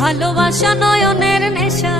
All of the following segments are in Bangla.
ভালোবাসা নয়নের নেশা।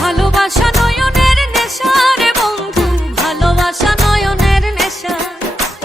ভালোবাসা নয়নের নেশা রে বন্ধু, ভালোবাসা নয়নের নেশা।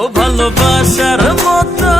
ও ভালোবাসার মতো।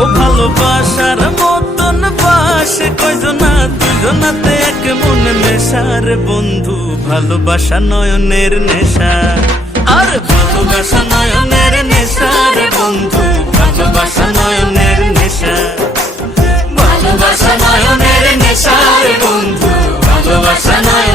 ও ভালোবাসার মতন বাসে কয়জনা দুজনাতে এক মনে নেশার বন্ধু, ভালোবাসা নয়নের নেশা। মায়নের নেশার বন্ধু ভালোবাসা নয়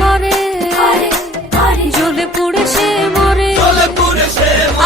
করে জ্বলে পুড়ে সে মরে।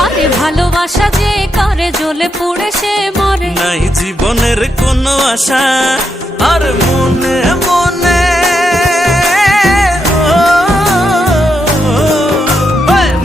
আরে ভালোবাসা যে করে জ্বলে পুড়ে সে মরে। নাই জীবনের কোনো আশা আর মনে মনে।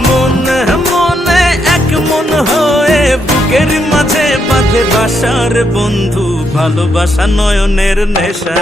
মনে মনে এক মন হয়ে বুকের মাঝে বাঁধে বাসার বন্ধু ভালোবাসা নয়নের নেশা।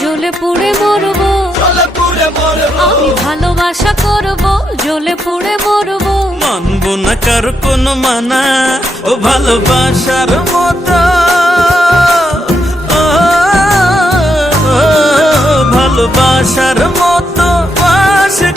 জ্বলে পুড়ে মরব। আমি ভালোবাসা করব জ্বলে পুড়ে মরব। মানব না কার কোনো মানা ও ভালোবাসার মতো। ভালোবাসার মতো। পাশে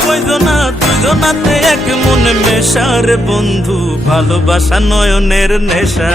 দুজনাতে এক মনে মেশার বন্ধু। ভালোবাসা নয়নের নেশা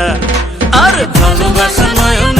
আর ভালোবাসা নয়নের